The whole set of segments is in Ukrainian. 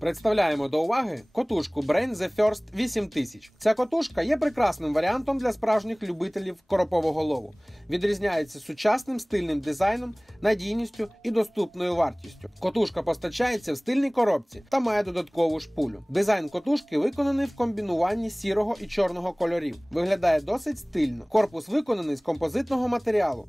Представляємо до уваги котушку Brain The First 8000. Ця котушка є прекрасним варіантом для справжніх любителів коропового лову. Відрізняється сучасним стильним дизайном, надійністю і доступною вартістю. Котушка постачається в стильній коробці та має додаткову шпулю. Дизайн котушки виконаний в комбінуванні сірого і чорного кольорів. Виглядає досить стильно. Корпус виконаний з композитного матеріалу.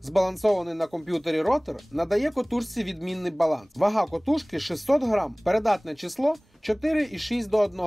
Збалансований на комп'ютері ротор надає котушці відмінний баланс. Вага котушки 600 грам. Передатне число 4,6 до 1.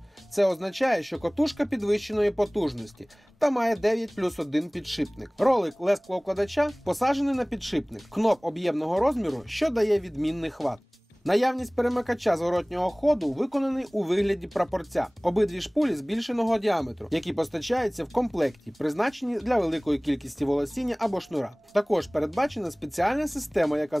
Це означає, що котушка підвищеної потужності та має 9 плюс 1 підшипник. Ролик лесклоукладача посаджений на підшипник, кноп об'ємного розміру, що дає відмінний хват. Наявність перемикача зворотнього ходу виконаний у вигляді прапорця. Обидві шпулі збільшеного діаметру, які постачаються в комплекті, призначені для великої кількості волосіння або шнура. Також передбачена спеціальна система, яка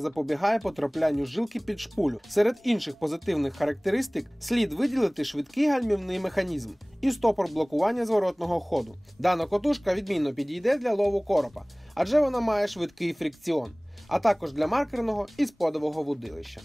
запобігає потраплянню жилки під шпулю. Серед інших позитивних характеристик слід виділити швидкий гальмівний механізм і стопор блокування зворотного ходу. Дана котушка відмінно підійде для лову коропа, адже вона має швидкий фрикціон, а також для маркерного і сподового вудилища.